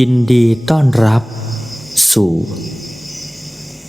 ยินดีต้อนรับ สู่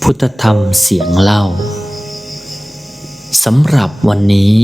พุทธธรรมเสียงเล่าสำหรับวันนี้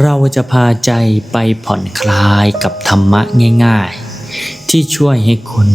เราจะพาใจไปผ่อนคลายกับธรรมะง่าย ๆ ที่ช่วยให้คุณ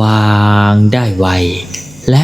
วางได้ไว และ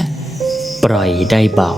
ปล่อยได้เบา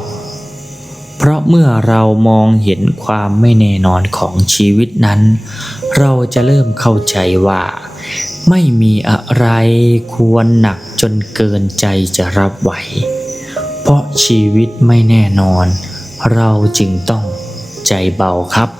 เพราะเมื่อเรามองเห็นความไม่แน่นอนของชีวิตนั้น เราจะเริ่มเข้าใจว่า ไม่มีอะไรควรหนักจนเกินใจจะรับไหว เพราะชีวิตไม่แน่นอน เราจึงต้องใจเบาครับ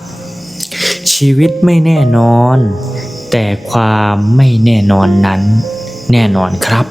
ชีวิตไม่แน่นอน แต่ความไม่แน่นอนนั้น แน่นอนครับ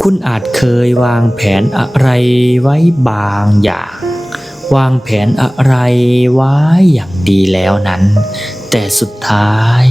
คุณอาจเคยวางแผนอะไรไว้บางอย่าง วางแผนอะไรไว้อย่างดีแล้วนั้น แต่สุดท้าย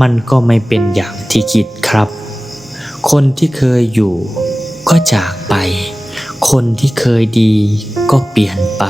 มันก็ไม่เป็นอย่างที่คิดครับ คนที่เคยอยู่ก็จากไป คนที่เคยดีก็เปลี่ยนไป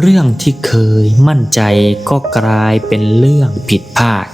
เรื่องที่เคยมั่นใจก็กลายเป็นเรื่องผิดพลาด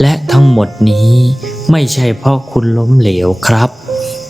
และทั้งหมดนี้ไม่ใช่เพราะคุณล้มเหลวครับ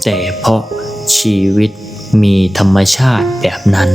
แต่เพราะชีวิตมีธรรมชาติแบบนั้น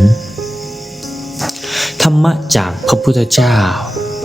ธรรมะจากพระพุทธเจ้า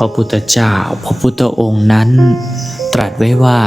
ระพุทธเจ้าพระพุทธองค์นั้น ตรัสไว้ว่า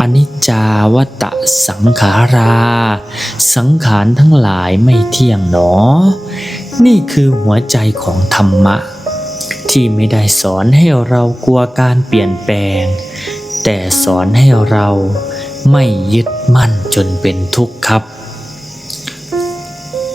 อนิจจาวัตสังขารา สังขารทั้งหลายไม่เที่ยงหนอ นี่คือหัวใจของธรรมะ ที่ไม่ได้สอนให้เรากลัวการเปลี่ยนแปลง แต่สอนให้เราไม่ยึดมั่นจนเป็นทุกข์ครับ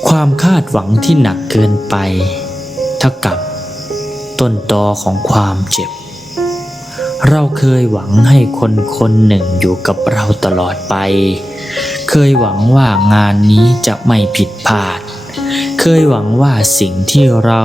ความคาดหวังที่หนักเกินไป เท่ากับ ต้นตอของความเจ็บ เราเคยหวังให้คนคนหนึ่งอยู่กับเราตลอดไป เคยหวังว่างานนี้จะไม่ผิดพลาด เคยหวังว่าสิ่งที่เรา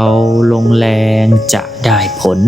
ลงแรงจะได้ผล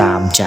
ตามใจ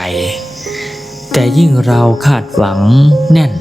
แต่ยิ่งเราคาดหวังแน่น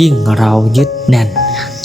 ยิ่งเรายึดแน่น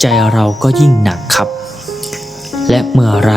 ใจเราก็ยิ่งหนักครับ และเมื่อไร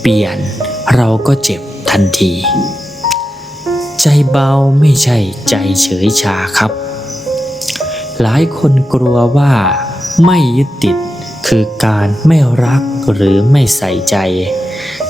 เปลี่ยนเราก็เจ็บทันที ใจเบาไม่ใช่ใจเฉยชาครับ หลายคนกลัวว่าไม่ยึดติดคือการไม่รักหรือไม่ใส่ใจ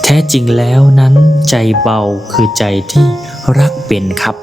แท้จริงแล้วนั้นใจเบาคือใจที่รักเป็นครับ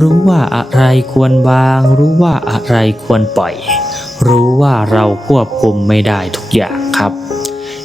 รู้ว่าอะไรควรวาง รู้ว่าอะไรควรปล่อย รู้ว่าเราควบคุมไม่ได้ทุกอย่างครับ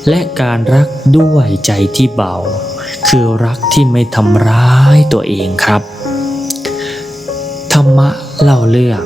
และการรักด้วยใจที่เบา คือรักที่ไม่ทำร้ายตัวเองครับ ธรรมะเล่าเรื่อง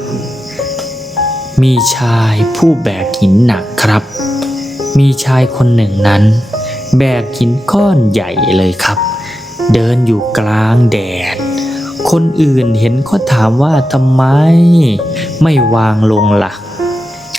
มีชายผู้แบกหินหนักครับ มีชายคนหนึ่งนั้น แบกหินก้อนใหญ่เลยครับ เดินอยู่กลางแดด คนอื่นเห็นก็ถามว่าทำไม ไม่วางลงละ่ะ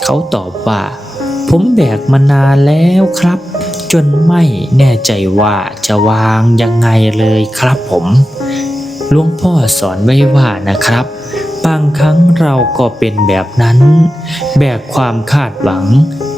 เขาตอบว่า ผมแบกมานานแล้วครับ จนไม่แน่ใจว่าจะวางยังไงเลยครับผมหลวงพ่อสอนไว้ว่านะครับ บางครั้งเราก็เป็นแบบนั้น แบกความคาดหวัง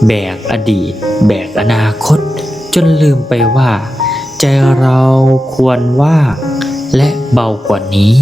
แบกอดีต แบกอนาคต จนลืมไปว่า ใจเราควรว่างและเบากว่านี้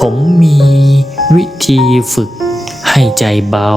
ผมมีวิธีฝึกให้ใจเบา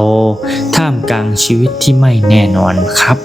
ท่ามกลางชีวิตที่ไม่แน่นอนครับ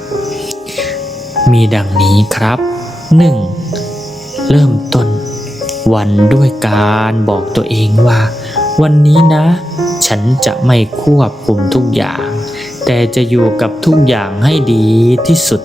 มีดังนี้ครับ 1. เริ่มต้น วันด้วยการบอกตัวเองว่า วันนี้นะ ฉันจะไม่ควบคุมทุกอย่าง แต่จะอยู่กับทุกอย่างให้ดีที่สุด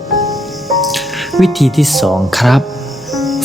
วิธีที่สองครับ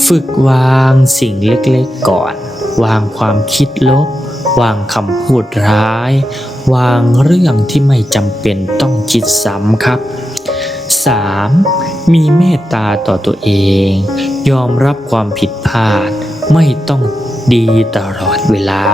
ฝึกวางสิ่งเล็กๆก่อน วางความคิดลบ วางคำพูดร้าย วางเรื่องที่ไม่จำเป็นต้องคิดซ้ำครับ 3. มีเมตตาต่อตัวเอง ยอมรับความผิดพลาด ไม่ต้องดีตลอดเวลา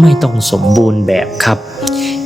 ไม่ต้องสมบูรณ์แบบครับ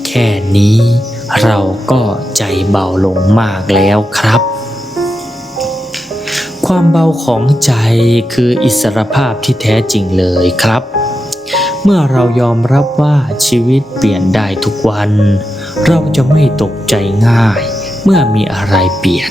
แค่นี้เราก็ใจเบาลงมากแล้วครับ ความเบาของใจคืออิสรภาพที่แท้จริงเลยครับ เมื่อเรายอมรับว่าชีวิตเปลี่ยนได้ทุกวัน เราจะไม่ตกใจง่าย มื่อมีอะไรเปลี่ยน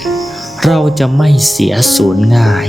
เราจะไม่เสียสูญง่าย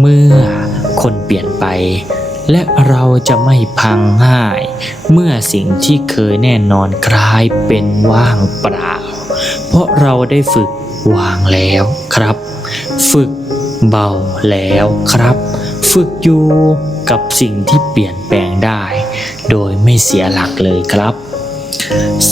เมื่อคนเปลี่ยนไป และเราจะไม่พังง่าย เมื่อสิ่งที่เคยแน่นอนกลายเป็นว่างเปล่า เพราะเราได้ฝึกวางแล้วครับ ฝึกเบาแล้วครับ ฝึกอยู่กับสิ่งที่เปลี่ยนแปลงได้ โดยไม่เสียหลักเลยครับ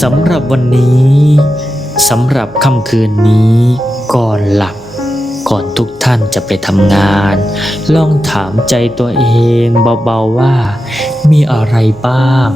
สำหรับวันนี้ สำหรับค่ำคืนนี้ก่อนหลับ ก่อนทุกท่านจะไปทำงาน ลองถามใจตัวเองเบาๆว่า มีอะไรบ้าง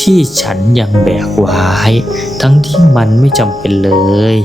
ที่ฉันยังแบกไว้ ทั้งที่มันไม่จำเป็นเลย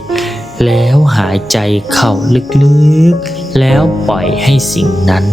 แล้วหายใจเข้าลึกๆ แล้วปล่อยให้สิ่งนั้น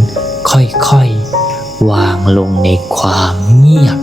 ค่อยๆ วางลงในความเงียบ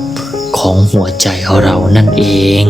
ของหัวใจเรานั่นเอง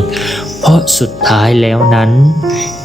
เพราะสุดท้ายแล้วนั้น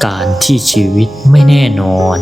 การที่ชีวิตไม่แน่นอน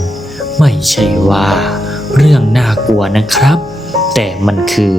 ไม่ใช่ว่า เรื่องน่ากลัวนะครับ แต่มันคือ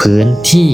พื้นที่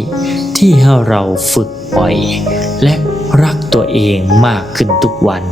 ที่ให้เราฝึกปล่อย และรักตัวเองมากขึ้นทุกวัน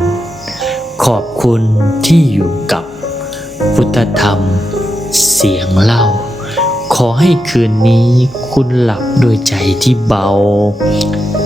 ขอบคุณที่อยู่กับพุทธธรรม เสียงเล่า ขอให้คืนนี้คุณหลับด้วยใจที่เบา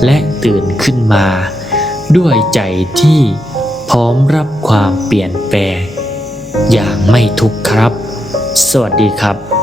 และตื่นขึ้นมา ด้วยใจที่พร้อมรับความเปลี่ยนแปลงอย่างไม่ทุกข์ครับ สวัสดีครับ